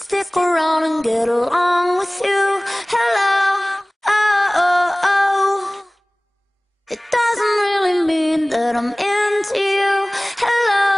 stick around and get along with you. Hello, oh, oh, oh. It doesn't really mean that I'm into you. Hello,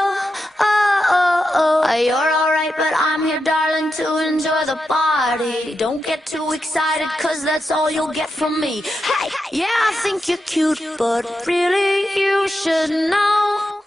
oh, oh, oh. Uh, you're alright, but I'm here, darling, to enjoy the party. Don't get too excited, cause that's all you'll get from me. Hey, yeah, I think you're cute, but really, you should know.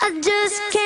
I just hello.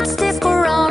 could stick around